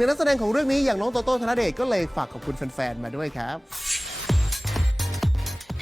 ในนักแสดงของเรื่องนี้อย่างน้องโตโต้ธนเดชก็เลยฝากขอบคุณแฟนๆ มาด้วยครับ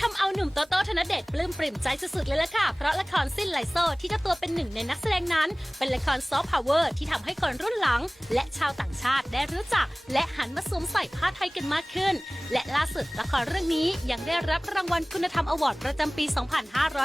ทำเอาหนุ่มโตโต้ธนเดชปลื้มปริ่มใจสุดๆเลยล่ะค่ะ เพราะละครสิ้นไหลโซที่เจ้าตัวเป็นหนึ่งในนักแสดงนั้น เป็นละครซอฟต์พาวเวอร์ที่ทำให้คนรุ่นหลัง และชาวต่างชาติได้รู้จัก และหันมาสวมใส่ผ้าไทยกันมากขึ้น และล่าสุดละครเรื่องนี้ยังได้รับรางวัลคุณธรรมอวอร์ดประจำปี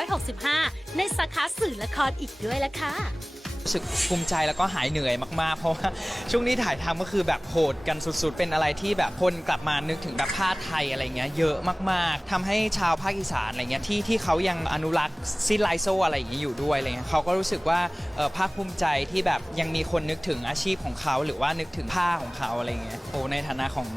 2565 ในสาขาสื่อละครอีกด้วยล่ะค่ะ รู้สึกภูมิใจแล้วก็หายเหนื่อยมากๆ เพราะว่าช่วงนี้ถ่ายทำก็คือแบบโหดกันสุดๆ เป็นอะไรที่แบบคนกลับมานึกถึงแบบผ้าไทยอะไรเงี้ยเยอะมากๆทำให้ชาวภาคอีสานอะไรเงี้ยที่ที่เขายังอนุรักษ์ซิไลโซอะไรอย่างเงี้ยอยู่ด้วยอะไรเงี้ยเขาก็รู้สึกว่าเออภาคภูมิใจที่แบบยังมีคนนึกถึงอาชีพของเขาหรือว่านึกถึงผ้าของเขาอะไรเงี้ยโอ้ในฐานะของ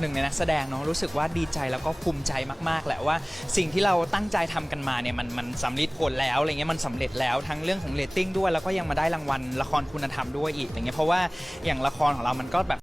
หนึ่งในนักแสดงเนาะรู้สึกว่าดีใจแล้วก็ภูมิใจมากๆแหละว่าสิ่งที่เราตั้งใจทำกันมาเนี่ยมันมันสำลิดผลแล้วอะไรเงี้ยมันสำเร็จแล้วทั้งเรื่องของเรตติ้งด้วยแล้วก็ยังมาได้รางวัลละครคุณธรรมด้วยอีกอย่างเงี้ยเพราะว่าอย่างละครของเรามันก็แบบ